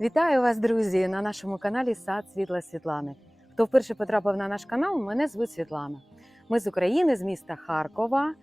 Вітаю вас, друзі, на нашому каналі Сад Світла Світлани. Хто вперше потрапив на наш канал, мене звуть Світлана. Ми з України, з міста Харкова.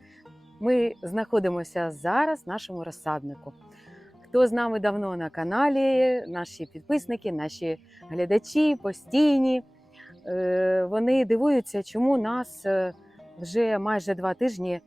Ми знаходимося зараз в нашому розсаднику. Хто з нами давно на каналі, наші підписники, наші глядачі постійні, е, вони дивуються, чому нас е, вже майже два тижні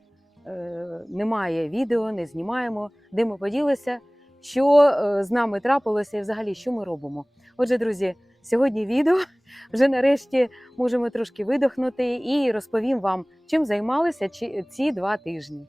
е, немає відео, не знімаємо, де ми поділися що е, з нами трапилося і взагалі що ми робимо. Отже, друзі, сьогодні відео вже нарешті можемо трошки видихнути і розповім вам, чим займалися ці два тижні.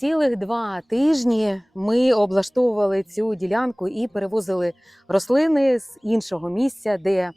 Цілих два тижні ми облаштовували цю ділянку і перевозили рослини з іншого місця, де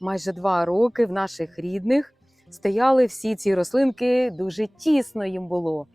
майже два роки в наших рідних стояли всі ці рослинки. Дуже тісно їм було.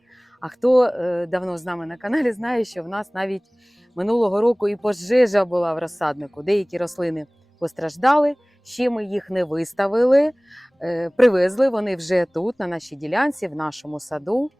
А хто е, давно з нами на каналі, знає, що в нас навіть минулого року і пожежа була в розсаднику. Деякі рослини постраждали, ще ми їх не виставили. е, Привезли вони вже тут, на нашій ділянці, в нашому саду.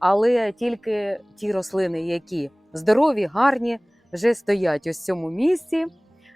Але тільки ті рослини, які здорові, гарні, вже стоять ось в цьому місці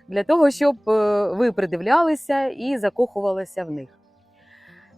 для того, щоб е, ви придивлялися і закохувалися в них.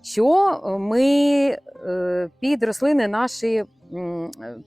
Що ми е, під рослини наші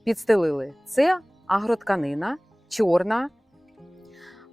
підстелили? Це агротканина, чорна,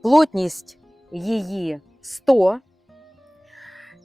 плотність її 100.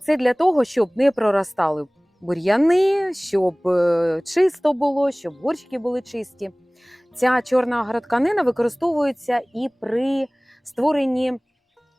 Це для того, щоб не проростали бур'яни, щоб е, чисто було, щоб горщики були чисті. Ця чорна агротканина використовується і при створенні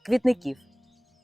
квітників.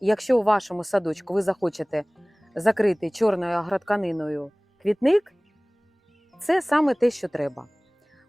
Якщо у вашому садочку ви захочете закрити чорною агротканиною квітник, це саме те, що треба.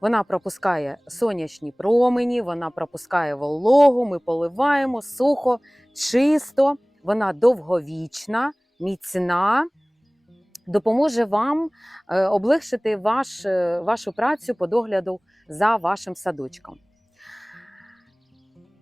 Вона пропускає сонячні промені, вона пропускає вологу, ми поливаємо сухо, чисто, вона довговічна, міцна, допоможе вам е, облегшити ваш, е, вашу працю по догляду за вашим садочком.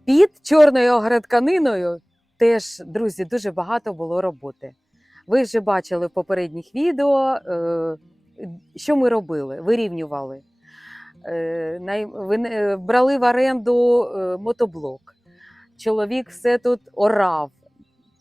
Під чорною агротканиною теж, друзі, дуже багато було роботи. Ви вже бачили в попередніх відео, е, що ми робили? Вирівнювали. Е, Брали в оренду е, мотоблок. Чоловік все тут орав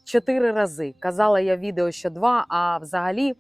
чотири рази. Казала я відео, що два, а взагалі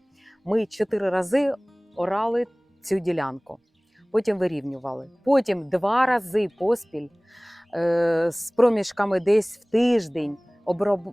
ми чотири рази орали цю ділянку. Потім вирівнювали. Потім два рази поспіль з проміжками десь в тиждень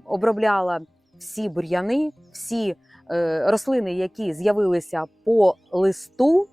обробляла всі бур'яни, всі е, рослини, які з'явилися по листу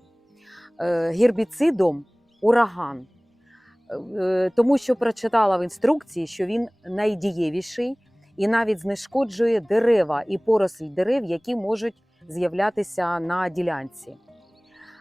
е, гербіцидом ураган. Е, Тому що прочитала в інструкції, що він найдієвіший і навіть знешкоджує дерева і поросль дерев, які можуть з'являтися на ділянці.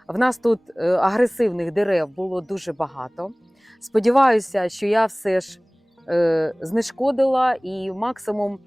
В нас тут агресивних дерев було дуже багато. Сподіваюся, що я все ж знешкодила і максимум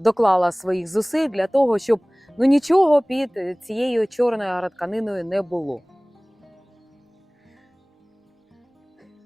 доклала своїх зусиль для того, щоб ну нічого під е, цією чорною агротканиною не було.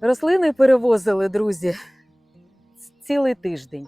Рослини перевозили, друзі, цілий тиждень.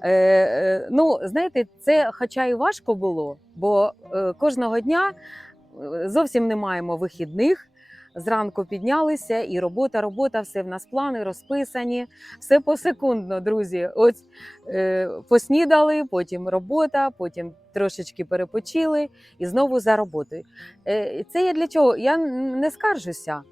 Е, е, ну, знаєте, це хоча і важко було, бо е, кожного дня е, зовсім не маємо вихідних. Зранку піднялися, і робота, робота, все в нас плани розписані, все посекундно, друзі. Ось е, поснідали, потім робота, потім трошечки перепочили і знову за роботою. Е, це я для чого? Я не скаржуся,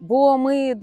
бо ми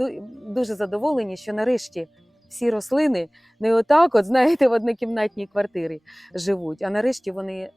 дуже задоволені, що нарешті всі рослини не отак, от знаєте, в однокімнатній квартирі живуть, а нарешті вони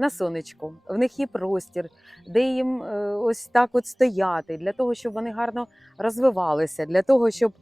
на сонечку, в них є простір, де їм е, ось так от стояти, для того, щоб вони гарно розвивалися, для того, щоб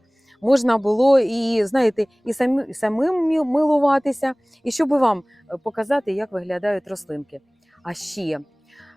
можна було і знаєте, і самим милуватися, і щоб вам е, показати, як виглядають рослинки. А ще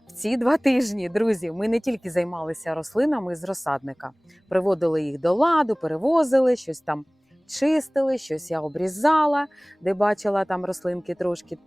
в ці два тижні, друзі, ми не тільки займалися рослинами з розсадника, приводили їх до ладу, перевозили, щось там чистили, щось я обрізала, де бачила там рослинки трошки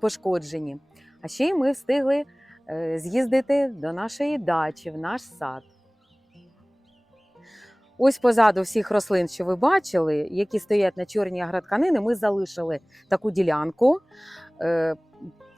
пошкоджені. А ще й ми встигли е, з'їздити до нашої дачі, в наш сад. Ось позаду всіх рослин, що ви бачили, які стоять на чорній агротканини, ми залишили таку ділянку. Е,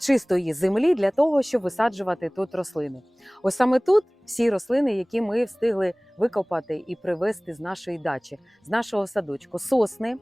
чистої землі для того, щоб висаджувати тут рослини. Ось саме тут всі рослини, які ми встигли викопати і привезти з нашої дачі, з нашого садочку. Сосни.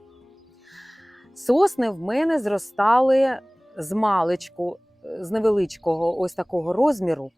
Сосни в мене зростали з маличку, з невеличкого ось такого розміру.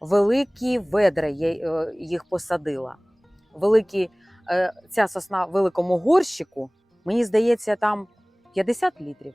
Великі ведра е, їх посадила. Великі, е, ця сосна в великому горщику, мені здається, там 50 літрів.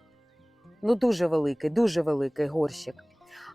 Ну, дуже великий, дуже великий горщик.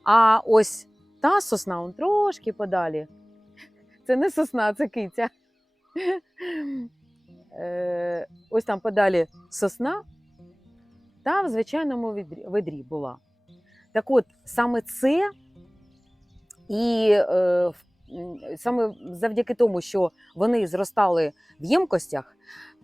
А ось та сосна, он трошки подалі. Це не сосна, це киця. Е, ось там подалі сосна, та в звичайному ведрі була. Так от, саме це, і е, саме завдяки тому, що вони зростали в ємкостях,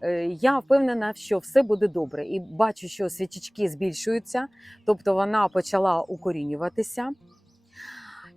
е, я впевнена, що все буде добре. І бачу, що свічечки збільшуються, тобто вона почала укорінюватися.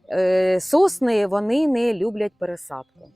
Е, Сосни вони не люблять пересадку,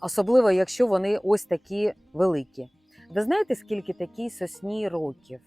особливо якщо вони ось такі великі. Ви знаєте, скільки такій сосні років?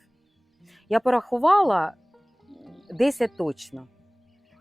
Я порахувала 10 точно.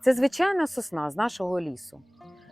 Це звичайна сосна з нашого лісу.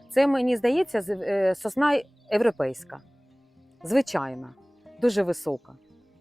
Це, мені здається, е, сосна європейська. Звичайна, дуже висока,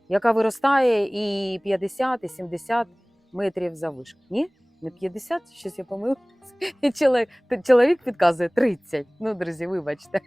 яка виростає і 50, і 70 метрів завишки. Ні? Не 50, щось я помилилась. Чоловік, чоловік підказує 30. Ну, друзі, вибачте.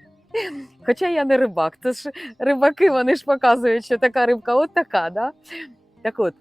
Хоча я не рибак, це ж рибаки вони ж показують, що така рибка от така, да? Так от,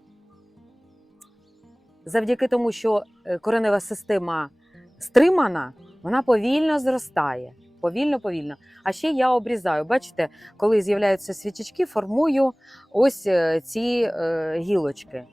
завдяки тому, що е, коренева система стримана, вона повільно зростає. Повільно, повільно. А ще я обрізаю. Бачите, коли з'являються свічечки, формую ось е, ці е, гілочки.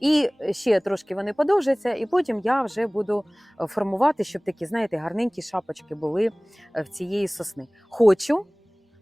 І ще трошки вони подовжаться, і потім я вже буду формувати, щоб такі, знаєте, гарненькі шапочки були в цієї сосни. Хочу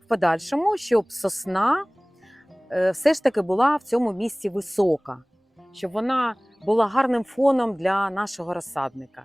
в подальшому, щоб сосна все ж таки була в цьому місці висока, щоб вона була гарним фоном для нашого розсадника.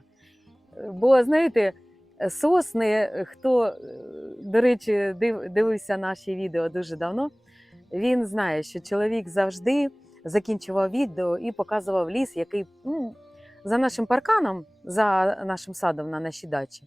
Е, Бо, знаєте, е, сосни, е, хто, до речі, дивився наші відео дуже давно, він знає, що чоловік завжди закінчував відео і показував ліс, який ну, за нашим парканом, за нашим садом на нашій дачі.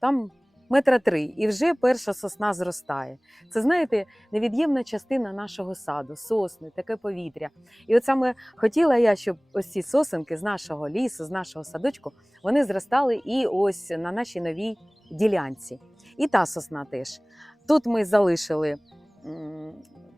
Там метра три, і вже перша сосна зростає. Це, знаєте, невід'ємна частина нашого саду, сосни, таке повітря. І от саме хотіла я, щоб ось ці сосенки з нашого лісу, з нашого садочку, вони зростали і ось на нашій новій ділянці. І та сосна теж. Тут ми залишили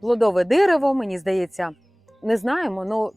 плодове дерево, мені здається, не знаємо, але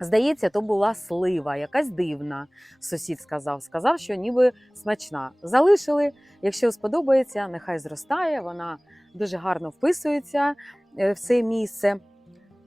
здається, то була слива, якась дивна. Сусід сказав. Сказав, що ніби смачна. Залишили. Якщо сподобається, нехай зростає. Вона дуже гарно вписується е, в це місце.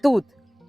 Тут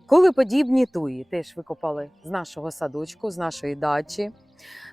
колиподібні туї теж викопали з нашого садочку, з нашої дачі.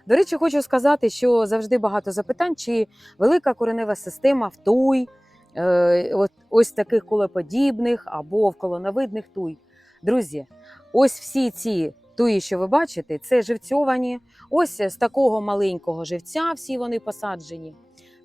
До речі, хочу сказати, що завжди багато запитань, чи велика коренева система в туй, е, ось таких кулеподібних або в колоновидних туй. Друзі, ось всі ці туї, що ви бачите, це живцьовані. Ось з такого маленького живця всі вони посаджені.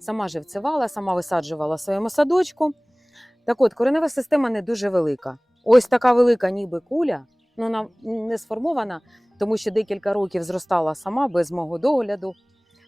Сама живцевала, сама висаджувала своєму садочку. Так от, коренева система не дуже велика. Ось така велика, ніби куля, ну вона не сформована, тому що декілька років зростала сама без мого догляду.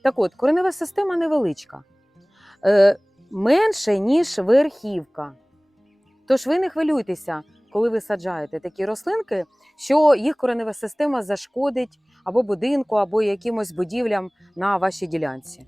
Так от, коренева система невеличка, е, менше, ніж верхівка. Тож ви не хвилюйтеся, коли ви саджаєте такі рослинки, що їх коренева система зашкодить або будинку, або якимось будівлям на вашій ділянці.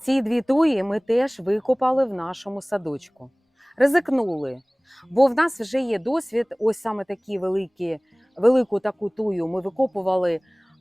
Ці дві туї ми теж викопали в нашому садочку. Ризикнули, бо в нас вже є досвід, ось саме такі великі, велику таку тую ми викопували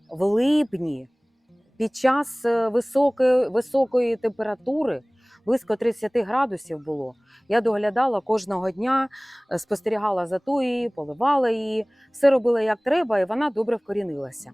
в липні під час е, високої, високої температури, близько 30 градусів було. Я доглядала кожного дня, е, спостерігала за туєю, поливала її, все робила як треба, і вона добре вкорінилася.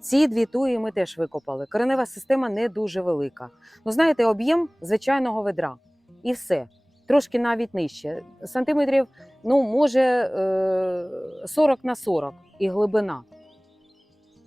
Ці дві туї ми теж викопали. Коренева система не дуже велика. Ну, знаєте, об'єм звичайного ведра. І все. Трошки навіть нижче. Сантиметрів, ну, може, е, 40 на 40 і глибина.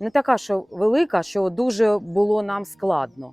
Не така, що велика, що дуже було нам складно.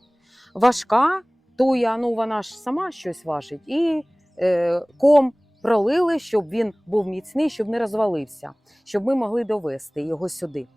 Важка туя, ну вона ж сама щось важить, і е, ком пролили, щоб він був міцний, щоб не розвалився, щоб ми могли довести його сюди.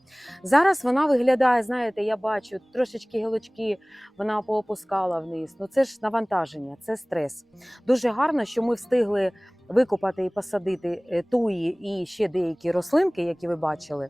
Зараз вона виглядає, знаєте, я бачу трошечки гілочки вона поопускала вниз. Ну це ж навантаження, це стрес. Дуже гарно, що ми встигли викопати і посадити е, туї і ще деякі рослинки, які ви бачили,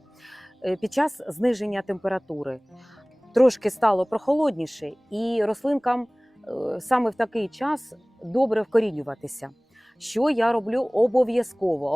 е, під час зниження температури. Трошки стало прохолодніше, і рослинкам саме в такий час добре вкорінюватися. Що я роблю обов'язково?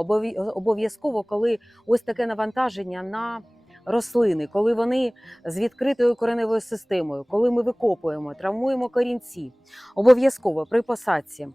Обов'язково, коли ось таке навантаження на рослини, коли вони з відкритою кореневою системою, коли ми викопуємо, травмуємо корінці, обов'язково при посадці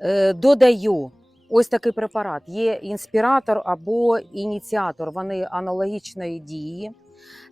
е, додаю ось такий препарат. Є інспіратор або ініціатор, вони аналогічної дії.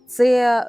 Це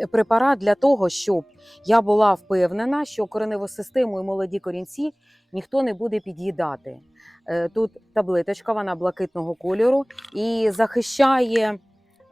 е, препарат для того, щоб я була впевнена, що кореневу систему і молоді корінці ніхто не буде під'їдати. Е, тут таблеточка, вона блакитного кольору і захищає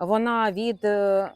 вона від е,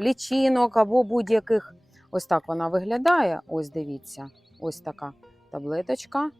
лічинок або будь-яких. Ось так вона виглядає. Ось дивіться, ось така таблеточка.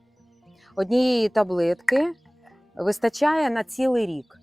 Однієї таблетки вистачає на цілий рік.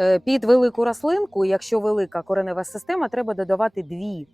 Е, Під велику рослинку, якщо велика коренева система, треба додавати дві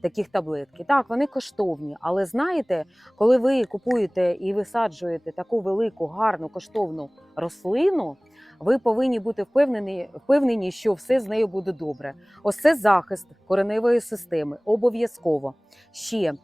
таких таблетки. Так, вони коштовні, але знаєте, коли ви купуєте і висаджуєте таку велику, гарну, коштовну рослину, ви повинні бути впевнені, впевнені, що все з нею буде добре. Ось це захист кореневої системи. Обов'язково. Ще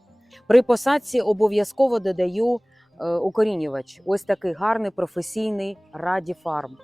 при посадці обов'язково додаю е, укорінювач. Ось такий гарний професійний Радіфарм.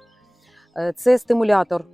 Е, Це стимулятор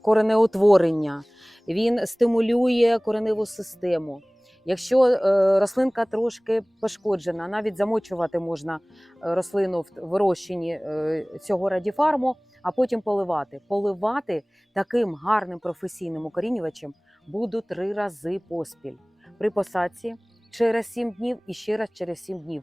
коренеутворення. Він стимулює кореневу систему. Якщо е, рослинка трошки пошкоджена, навіть замочувати можна е, рослину в в розчині е, цього радіфарму, а потім поливати. Поливати таким гарним професійним укорінювачем буду три рази поспіль при посадці через 7 днів і ще раз через 7 днів.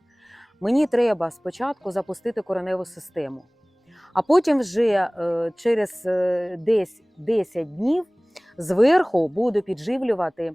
Мені треба спочатку запустити кореневу систему, а потім вже е, через е, десь 10 днів зверху буду підживлювати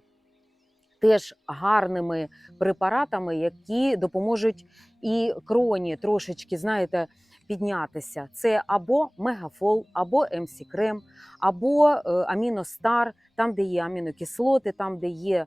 теж гарними препаратами, які допоможуть і кроні трошечки, знаєте, піднятися. Це або мегафол, або МС крем, або е, аміностар, там, де є амінокислоти, там, де є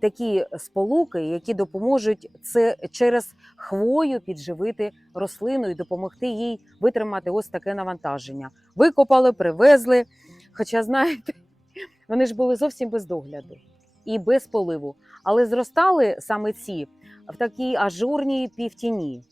такі сполуки, які допоможуть це через хвою підживити рослину і допомогти їй витримати ось таке навантаження. Викопали, привезли. Хоча, знаєте, вони ж були зовсім без догляду і без поливу. Але зростали саме ці в такій ажурній півтіні.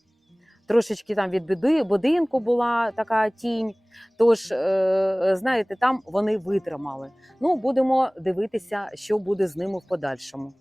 Трошечки там від будинку була така тінь. Тож, е, знаєте, там вони витримали. Ну, будемо дивитися, що буде з ними в подальшому.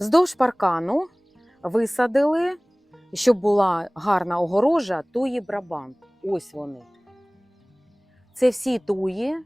Вздовж паркану висадили, щоб була гарна огорожа, туї брабант. Ось вони. Це всі туї,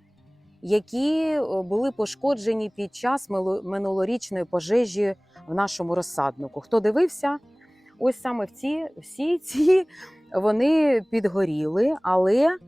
які е, були пошкоджені під час минулорічної пожежі в нашому розсаднику. Хто дивився, ось саме в ці, всі ці вони підгоріли, але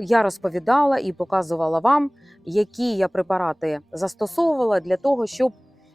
я розповідала і показувала вам, які я препарати застосовувала для того, щоб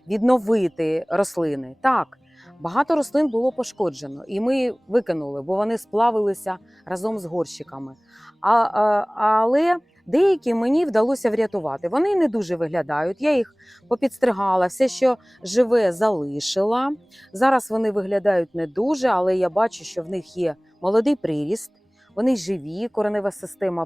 відновити рослини. Так, багато рослин було пошкоджено, і ми викинули, бо вони сплавилися разом з горщиками. А, а, але деякі мені вдалося врятувати. Вони не дуже виглядають. Я їх попідстригала, все, що живе, залишила. Зараз вони виглядають не дуже, але я бачу, що в них є молодий приріст. Вони живі, коренева система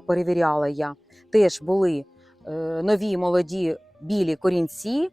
перевіряла я. Теж були е, нові молоді білі корінці.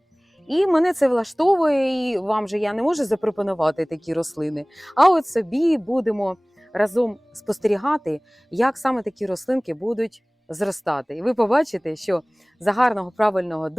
І мене це влаштовує, і вам же я не можу запропонувати такі рослини. А от собі будемо разом спостерігати, як саме такі рослинки будуть зростати. І ви побачите, що за гарного правильного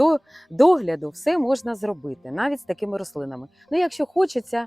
догляду все можна зробити, навіть з такими рослинами. Ну, якщо хочеться,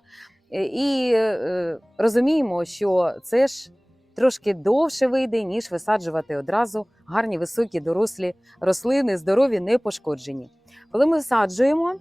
е, і е, розуміємо, що це ж трошки довше вийде, ніж висаджувати одразу гарні високі дорослі рослини, здорові, не пошкоджені. Коли ми висаджуємо,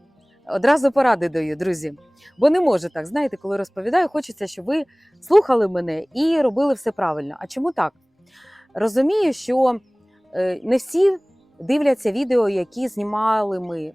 одразу поради даю, друзі. Бо не можу так, знаєте, коли розповідаю, хочеться, щоб ви слухали мене і робили все правильно. А чому так? Розумію, що не всі дивляться відео, які знімали ми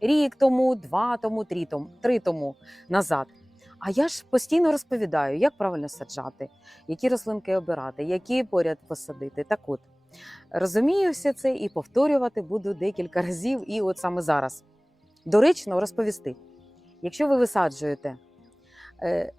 рік тому, два тому, три тому, три тому назад. А я ж постійно розповідаю, як правильно саджати, які рослинки обирати, які поряд посадити. Так от, розумію все це і повторювати буду декілька разів, і от саме зараз. Доречно розповісти, якщо ви висаджуєте е, е,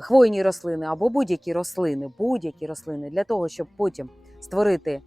хвойні рослини або будь-які рослини, будь-які рослини для того, щоб потім створити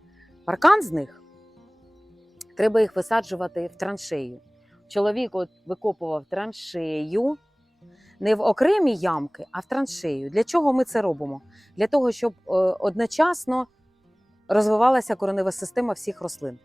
паркан з них, треба їх висаджувати в траншею. Чоловік от викопував траншею не в окремі ямки, а в траншею. Для чого ми це робимо? Для того, щоб е, одночасно розвивалася коренева система всіх рослин,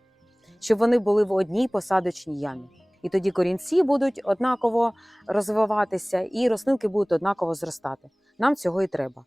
щоб вони були в одній посадочній ямі. І тоді корінці будуть однаково розвиватися, і рослинки будуть однаково зростати. Нам цього і треба.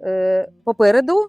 Е, Попереду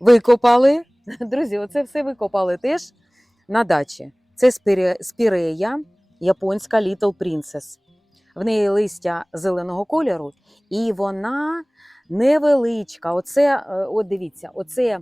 викопали. Друзі, оце все викопали теж на дачі. Це спірея, японська Little Princess. В неї листя зеленого кольору, і вона невеличка. Оце, е, от дивіться, оце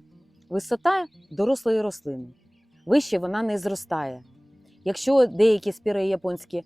висота дорослої рослини. Вище вона не зростає. Якщо деякі спіреї японські е,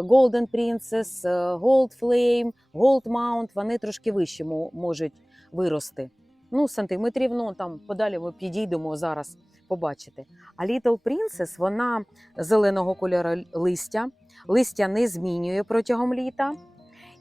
Golden Princess, е, Gold Flame, Gold Mount, вони трошки вище можуть вирости. Ну, сантиметрів, ну там подалі ми підійдемо зараз, побачите. А Little Princess, вона зеленого кольору листя, листя не змінює протягом літа.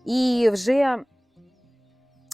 І вже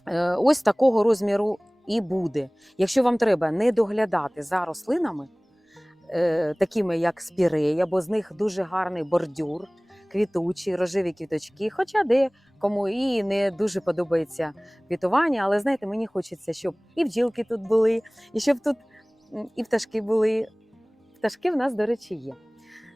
е, ось такого розміру і буде. Якщо вам треба не доглядати за рослинами, е, такими як спірея, бо з них дуже гарний бордюр, квітучі, рожеві квіточки. Хоча де кому і не дуже подобається квітування, але знаєте, мені хочеться, щоб і бджілки тут були, і щоб тут і пташки були. Пташки в нас, до речі, є.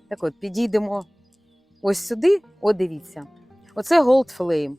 Так от, підійдемо ось сюди, о, дивіться. Оце Gold Flame.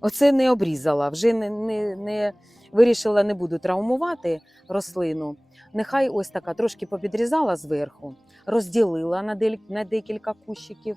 Оце не обрізала, вже не, не, не вирішила, не буду травмувати рослину. Нехай ось така трошки попідрізала зверху, розділила на, декілька кущиків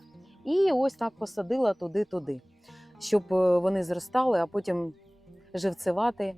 і ось так посадила туди-туди, щоб е, вони зростали, а потім живцевати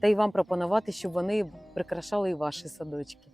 та й вам пропонувати, щоб вони прикрашали і ваші садочки.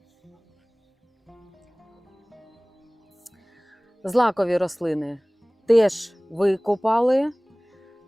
Злакові рослини теж викопали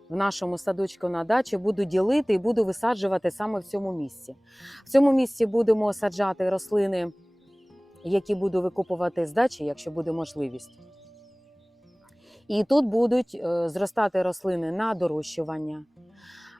в нашому садочку на дачі. Буду ділити і буду висаджувати саме в цьому місці. В цьому місці будемо саджати рослини, які буду викопувати з дачі, якщо буде можливість. І тут будуть е, зростати рослини на дорощування.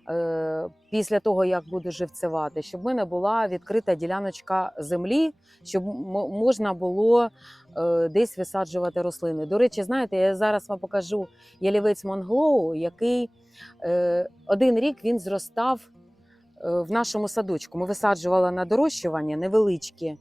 е, Після того, як буду живцевати, щоб в мене була відкрита діляночка землі, щоб можна було е, десь висаджувати рослини. До речі, знаєте, я зараз вам покажу ялівець Монглоу, який один рік він зростав в нашому садочку. Ми висаджували на дорощування невеличкі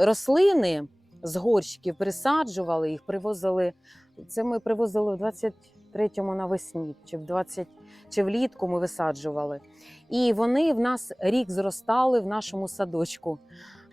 рослини з горщиків, присаджували їх, привозили. Це ми привозили в 23-му навесні, чи в 20, чи влітку ми висаджували. І вони в нас рік зростали в нашому садочку.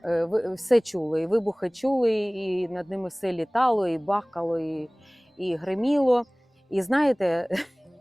Е, Все чули, і вибухи чули, і над ними все літало, і бахкало, і, і гриміло. І знаєте,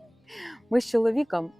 ми з чоловіком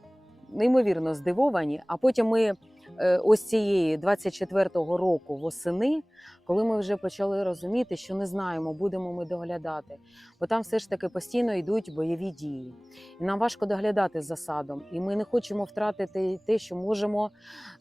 неймовірно здивовані. А потім ми е, ось цієї 24-го року восени, коли ми вже почали розуміти, що не знаємо, будемо ми доглядати, бо там все ж таки постійно йдуть бойові дії. І нам важко доглядати за садом. І ми не хочемо втратити те, що можемо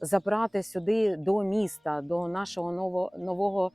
забрати сюди до міста, до нашого нового, нового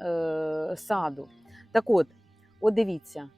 е, саду. Так от, от дивіться,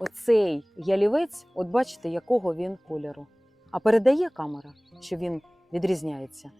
оцей ялівець, от бачите, якого він кольору. А передає камера, що він відрізняється.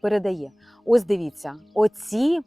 Передає. Ось дивіться, оці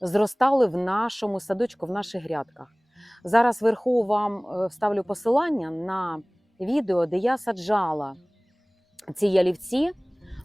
зростали в нашому садочку, в наших грядках. Зараз вверху вам е, вставлю посилання на відео, де я саджала ці ялівці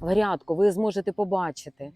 в грядку. Ви зможете побачити.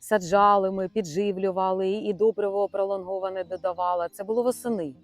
Саджали ми, підживлювали, і добриво пролонговане додавала. Це було восени.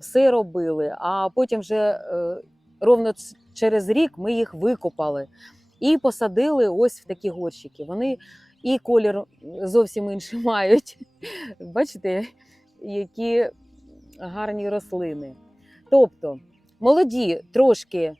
Все робили. А потім вже е, ровно через рік ми їх викопали і посадили ось в такі горщики. Вони і колір зовсім інший мають. Бачите, які гарні рослини. Тобто молоді трошки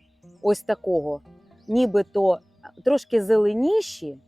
ось такого, нібито трошки зеленіші,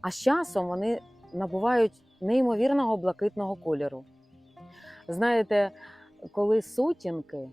а з часом вони набувають неймовірного блакитного кольору. Знаєте, коли сутінки,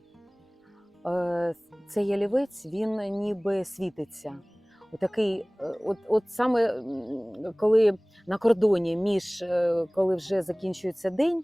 е, цей ялівець він ніби світиться. Отакий, е, от, от саме коли на кордоні між е, коли вже закінчується день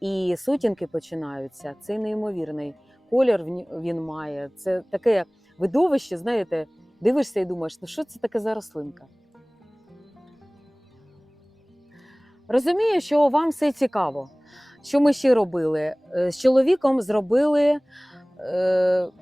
і сутінки починаються, це неймовірний колір він має. Це таке видовище, знаєте, дивишся і думаєш, ну що це таке за рослинка? Розумію, що вам все цікаво. Що ми ще робили? Е, З чоловіком зробили,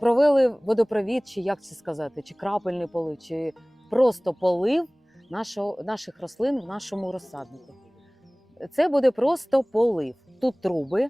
провели водопровід, чи як це сказати, чи крапельний полив, чи просто полив нашого, наших рослин в нашому розсаднику. Це буде просто полив. Тут труби.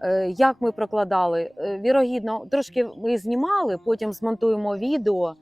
Е, Як ми прокладали? Е, Вірогідно, трошки ми знімали, потім змонтуємо відео,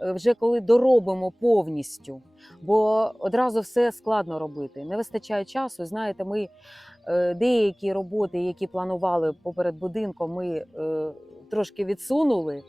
е, вже коли доробимо повністю. Бо одразу все складно робити. Не вистачає часу. Знаєте, ми е, деякі роботи, які планували поперед будинком, ми е, трошки відсунули,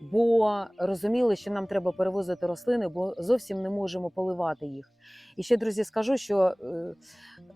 бо розуміли, що нам треба перевозити рослини, бо зовсім не можемо поливати їх. І ще, друзі, скажу, що е,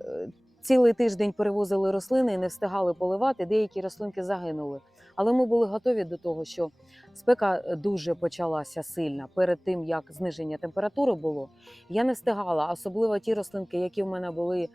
е, цілий тиждень перевозили рослини і не встигали поливати, деякі рослинки загинули. Але ми були готові до того, що спека дуже почалася сильна перед тим, як зниження температури було. Я не встигала, особливо ті рослинки, які в мене були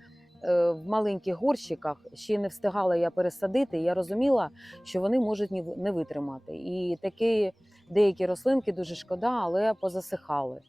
в маленьких горщиках, ще не встигала я пересадити. Я розуміла, що вони можуть не витримати. І такі деякі рослинки дуже шкода, але позасихали.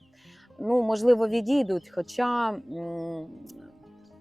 Ну, можливо, відійдуть, хоча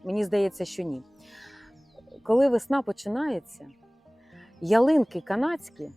мені здається, що ні. Коли весна починається, ялинки канадські.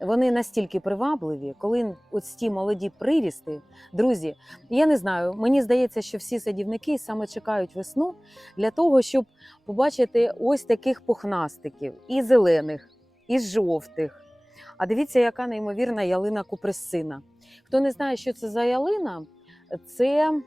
Вони настільки привабливі, коли ось ті молоді прирісти, друзі, я не знаю, мені здається, що всі садівники саме чекають весну для того, щоб побачити ось таких пухнастиків, і зелених, і жовтих. А дивіться, яка неймовірна ялина купресина. Хто не знає, що це за ялина, це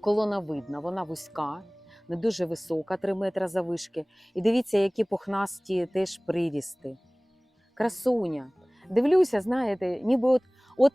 колоновидна, вона вузька, не дуже висока, 3 метри завишки. І дивіться, які пухнасті теж прирісти. Красуня. Дивлюся, знаєте, ніби от, от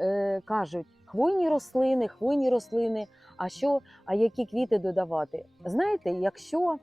е, кажуть, хвойні рослини, хвойні рослини, а що, а які квіти додавати? Знаєте, якщо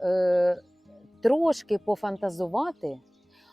е, трошки пофантазувати,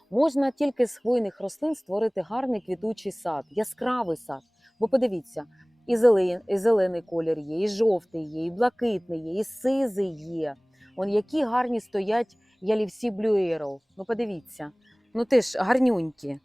можна тільки з хвойних рослин створити гарний квітучий сад, яскравий сад. Бо подивіться, і зелений, і зелений колір є, і жовтий є, і блакитний є, і сизий є. Вон які гарні стоять ялівці Arrow. Ну подивіться, ну теж гарнюнькі.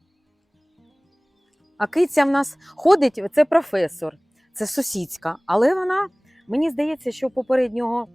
А киця в нас ходить, це професор, це сусідська, але вона, мені здається, що попереднього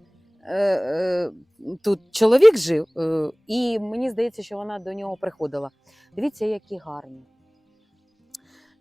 е, е, тут чоловік жив, е, і мені здається, що вона до нього приходила. Дивіться, які гарні.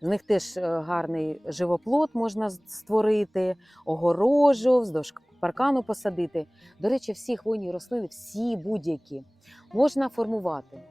З них теж е, гарний живоплод можна створити, огорожу, вздовж паркану посадити. До речі, всі хвойні рослини, всі будь-які, можна формувати.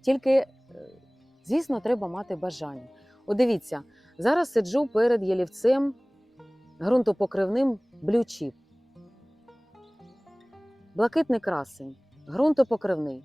Тільки, е, звісно, треба мати бажання. От дивіться, зараз сиджу перед ялівцем ґрунтопокривним блючіп. Блакитний красень, ґрунтопокривний.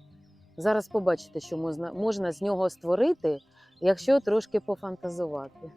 Зараз побачите, що можна, можна з нього створити, якщо трошки пофантазувати.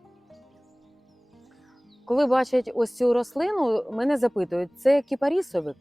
Коли бачать ось цю рослину, мене запитують, це кіпарісовик?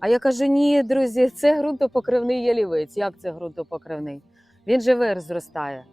А я кажу: ні, друзі, це ґрунтопокривний ялівець. Як це ґрунтопокривний? Він же вверх зростає.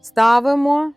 Ставимо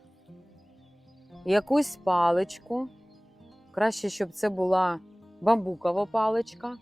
якусь паличку. Краще, щоб це була бамбукова паличка.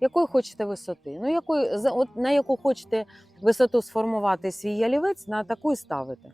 Якої хочете висоти? Ну, якої, от на яку хочете висоту сформувати свій ялівець, на таку і ставите.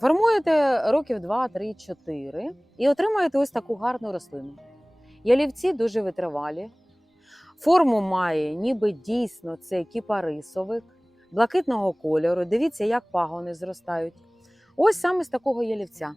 Формуєте років 2, 3, 4 і отримаєте ось таку гарну рослину. Ялівці дуже витривалі. Форму має, ніби дійсно це кіпарисовик, блакитного кольору. Дивіться, як пагони зростають. Ось саме з такого ялівця.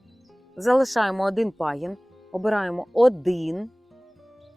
Залишаємо один пагін, обираємо один,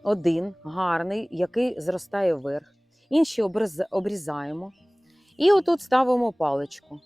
один гарний, який зростає вверх. Інші обрізаємо. І отут ставимо паличку.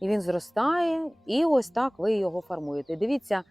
І він зростає, і ось так ви його формуєте. Дивіться,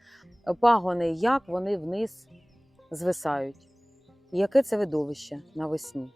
пагони, як вони вниз звисають. Яке це видовище навесні?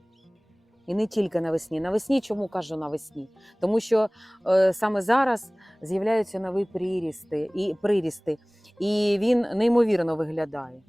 І не тільки навесні. Навесні, чому кажу навесні? Тому що е, саме зараз з'являються нові прирісти і прирісти, і він неймовірно виглядає,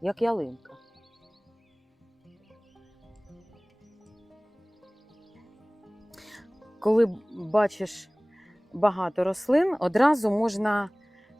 як ялинка. коли бачиш багато рослин, одразу можна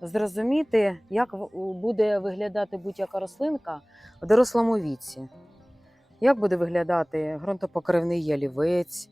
зрозуміти, як буде виглядати будь-яка рослинка в дорослому віці. Як буде виглядати ґрунтопокривний ялівець,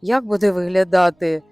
як буде виглядати,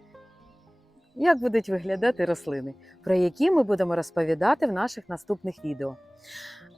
як будуть виглядати рослини, про які ми будемо розповідати в наших наступних відео.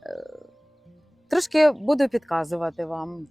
Е, Трошки буду підказувати вам.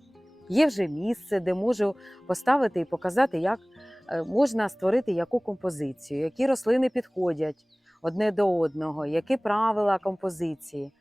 Є вже місце, де можу поставити і показати, як е, можна створити яку композицію, які рослини підходять одне до одного, які правила композиції,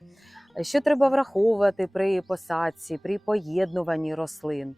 що треба враховувати при посадці, при поєднуванні рослин.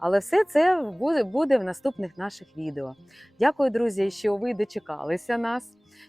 Але все це буде, буде в наступних наших відео. Дякую, друзі, що ви дочекалися нас,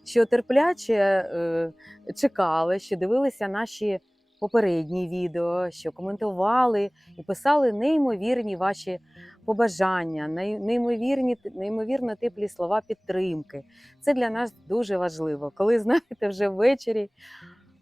що терпляче е, чекали, що дивилися наші попередні відео, що коментували і писали неймовірні ваші побажання, неймовірні, неймовірно теплі слова підтримки. Це для нас дуже важливо. Коли знаєте, вже ввечері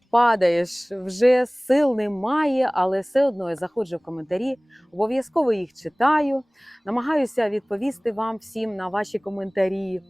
падаєш, вже сил немає, але все одно я заходжу в коментарі, обов'язково їх читаю, намагаюся відповісти вам всім на ваші коментарі,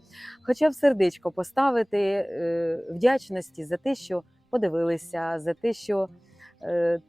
хоча б сердечко поставити е, вдячності за те, що подивилися, за те, що е,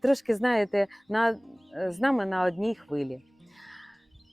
трошки знаєте, на, з нами на одній хвилі.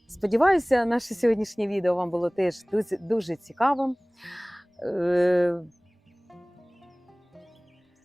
Сподіваюся, наше сьогоднішнє відео вам було теж дуже, дуже цікавим. Е,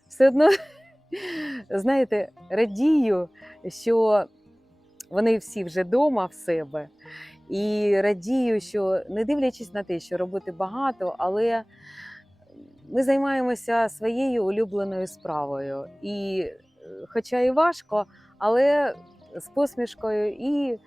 Все одно, знаєте, радію, що вони всі вже вдома в себе. І радію, що не дивлячись на те, що робити багато, але ми займаємося своєю улюбленою справою. І е, хоча і важко, але з посмішкою і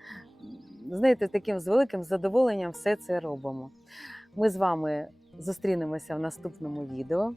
знаєте, таким з великим задоволенням все це робимо. Ми з вами зустрінемося в наступному відео.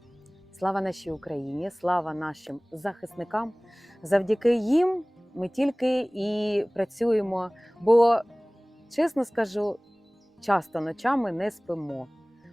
Слава нашій Україні, слава нашим захисникам. Завдяки їм ми тільки і працюємо, бо, чесно скажу, часто ночами не спимо,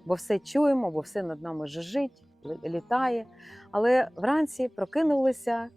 бо все чуємо, бо все над нами жужить, літає. Але вранці прокинулися,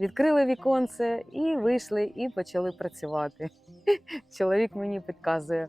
відкрили віконце і вийшли, і почали працювати. Чоловік мені підказує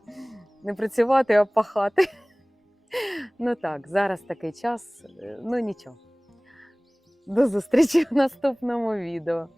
не працювати, а пахати. Ну так, зараз такий час, е, ну нічого. До зустрічі в наступному відео.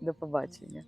До побачення.